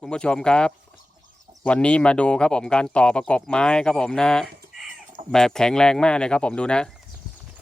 คุณผู้ชมครับ วันนี้มาดูครับผมการต่อประกบไม้ครับผมนะ แบบแข็งแรงมากเลยครับผมดูนะ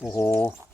โอ้โห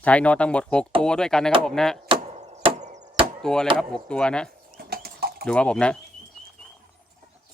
ใช้น็อตทั้งหมด6ตัวด้วยกันนะครับผมนะตัวเลยครับ6ตัวนะ ดูครับผมนะ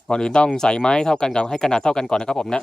ก่อนอื่นต้องใส่ไม้เท่ากันกับให้ขนาดเท่ากันก่อนนะครับผมนะ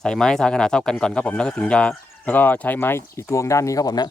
ใส่ไม้ทาขนาดเท่ากันก่อนครับผมแล้วก็ถึงจะแล้วก็ใช้ไม้อีกตัวด้านนี้ครับผมนะ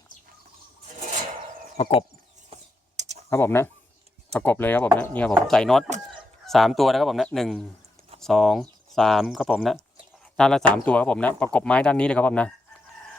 ประกบครับผมนะ ประกบเลยครับผมนะนี่ครับผมใส่น็อต สามตัวนะครับผมนะหนึ่งสองสามครับผมนะด้านละสามตัวครับผมนะ ประกบไม้ด้านนี้เลยครับผมนะ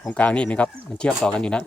ตรงกลางนี่นึงครับมันเชื่อมต่อกันอยู่นะ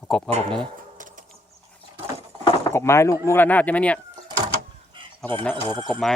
ประกบครับผมนะประกบไม้ลูกลูกระนาดใช่ไหมเนี่ยครับผมนะโอ้โหประกบไม้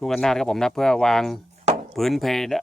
ลูกระนาดครับผมนะเพื่อวางพื้นเพด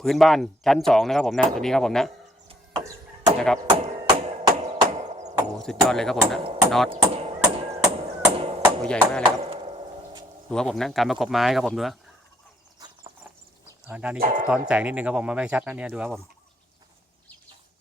พื้นบ้านชั้นสองนะครับผมนะตัวนี้ครับผมนะนะครับโอ้สุดยอดเลยครับผมนะน็อตตัวใหญ่มากเลยครับ ดูครับผมนะการประกบไม้ครับผมดูนะอ่าด้านนี้จะสะท้อนแสงนิดนึงครับผมมันไม่ชัดนะเนี่ยดูครับผม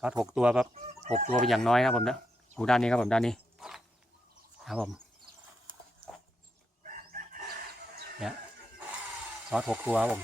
น็อตหกตัวครับหกตัวเป็นอย่างน้อยนะครับผมนะดูด้านนี้ครับผมด้านนี้ครับผมเนี่ยน็อตหกตัวครับผม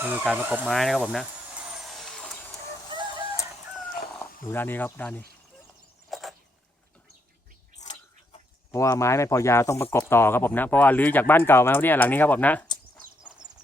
นี่คือการประกบไม้นะครับผมนะ ดูด้านนี้ครับด้านนี้ เพ ราะว่าไม้ไม่พอยาวต้องประกบต่อครับผมนะ เพราะว่ารื้อจากบ้านเก่ามาครับเนี่ยหลังนี้ครับผมนะ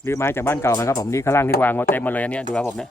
รื้อไม้จากบ้านเก่ามาครับผมนี่ข้างล่างที่วางเอาเต็มมาเลยอันเนี้ยดูครับผมนะ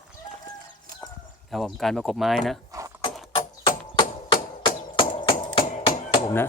ครับผมการประกบไม้นะครับผมนะ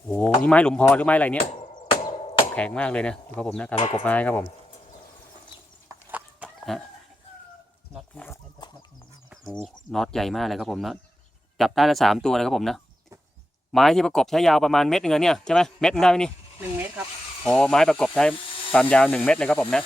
โอ้โหนี่ไม้หลุมพอหรือไม้อะไรเนี่ยแข็งมากเลยนะดูครับผมนะการประกบไม้ครับผมน็อตนี่ก็ใช้น็อตนี้โอ้โหน็อตใหญ่มากเลยครับผมนะจับได้ละสามตัวเลยครับผมนะ ไม้ที่ประกบใช้ยาวประมาณเม็ดหนึงอะเนี่ยใช่ไหมเม็ดหนึ่งได้ไหมนี่หนึ่งเมตรครับโอ้ไม้ประกบใช้ความยาวหนึ่งเมตรเลยครับผมนะ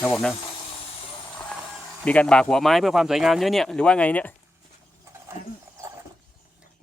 ครับผมนะมีการบากหัวไม้เพื่อความสวยงามด้วยเนี่ยหรือว่าไงเนี่ย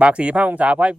บากสี่ห้าองศาเพื่อ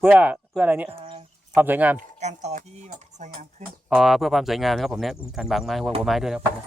เพื่อเพื่ออะไรเนี่ยอ่าความสวยงาม การต่อที่แบบสวยงามขึ้นอ๋อเพื่อความสวยงามนะครับผมเนี่ยการบากไม้หัวหัวไม้ด้วยนะครับผมนะ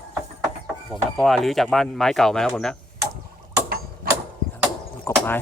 ผมนะเพราะว่ารื้อจากบ้านไม้เก่ามาครับผมนะประกบไม้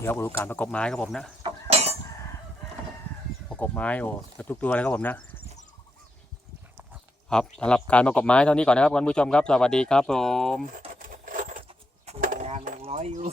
เดี๋ยวผมดูการประกบไม้ครับผมนะ ประกบไม้โอ้จะทุกตัวเลยครับผมนะครับสำหรับการประกบไม้เท่านี้ก่อนนะครับคุณผู้ชมครับ สวัสดีครับผมงานยังน้อยอยู่